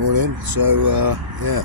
Morning. So uh, yeah,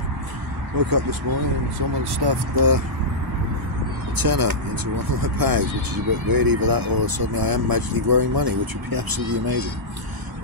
woke up this morning and someone stuffed uh, a tenner into one of my bags, which is a bit weird. Either that, or suddenly I am magically growing money, which would be absolutely amazing.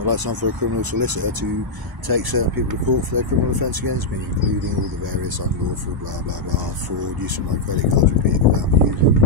I'd like some for a criminal solicitor to take certain people to court for their criminal offence against me, including all the various unlawful blah blah blah, fraud, use of my credit card repeatedly without me using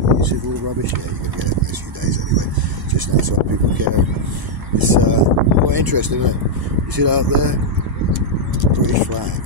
abusive, all the rubbish. Yeah, you're gonna get it in the next few days anyway. Just now, so people care. Interesting, isn't it? You see that out there? British flag,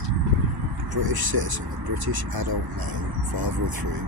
British citizen, a British adult male, father of three,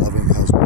loving husband,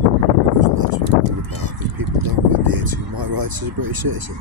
because people don't adhere to my rights as a British citizen.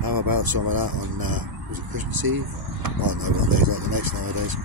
How about some of that on, uh, was it Christmas Eve? I don't know, one day's like the next nowadays.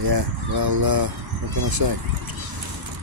Yeah, well, uh, what can I say?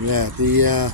Yeah, the uh,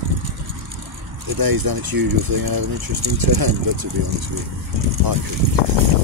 the day's done its usual thing and had an interesting turn, but to be honest with you, I couldn't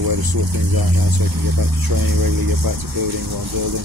To way to sort things out now so I can get back to training regularly, get back to building what I'm building.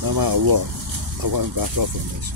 No matter what, I won't back off on this.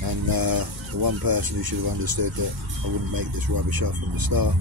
And uh, the one person who should have understood that I wouldn't make this rubbish up from the start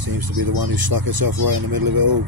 seems to be the one who stuck herself right in the middle of it all.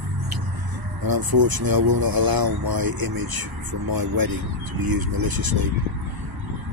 And unfortunately, I will not allow my image from my wedding to be used maliciously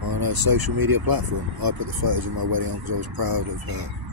on a social media platform. I put the photos of my wedding on because I was proud of her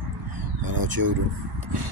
and our children.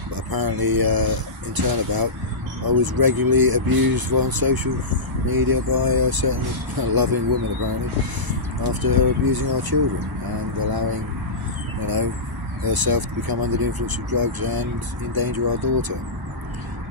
But apparently, uh, in turnabout, I was regularly abused on social media by a certain loving woman, apparently, after her abusing our children and allowing, you know, herself to become under the influence of drugs and endanger our daughter,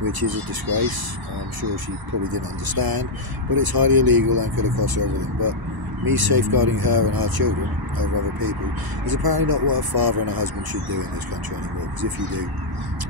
which is a disgrace. I'm sure she probably didn't understand, but it's highly illegal and could have cost her everything. But me safeguarding her and our children over other people is apparently not what a father and a husband should do in this country anymore. Because if you do,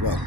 well,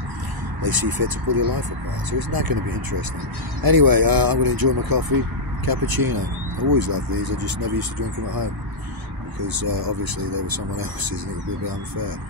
they see fit to pull your life apart. So isn't that going to be interesting? Anyway, uh, I'm going to enjoy my coffee, cappuccino. I always love these. I just never used to drink them at home because uh, obviously they were someone else's and it would be a bit unfair.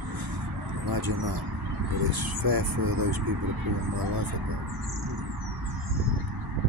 Imagine that. But it's fair for those people to pull my life apart.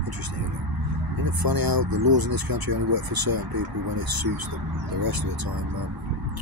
Interesting, isn't it funny how the laws in this country only work for certain people when it suits them? The rest of the time, um,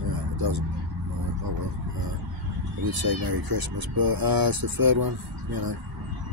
yeah, it doesn't. Uh, oh well. Uh, I would say Merry Christmas, but uh, it's the third one, you know,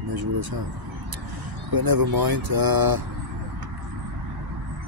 miserable as hell. But never mind. Uh,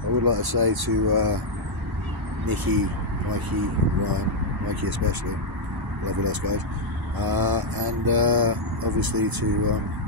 I would like to say to uh, Nikki, Mikey, Ryan, Mikey especially, love you, guys, uh, and obviously to um,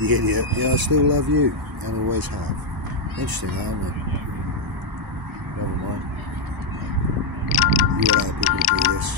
the idiot. Yeah, I still love you and always have. Interesting, isn't it? Never mind. You allow people to do this,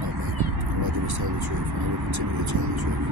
not me. All I do is tell the truth, and I will continue to tell the truth.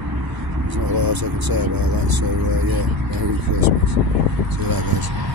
There's not a lot else I can say about that, so uh, yeah, Merry Christmas. See you later.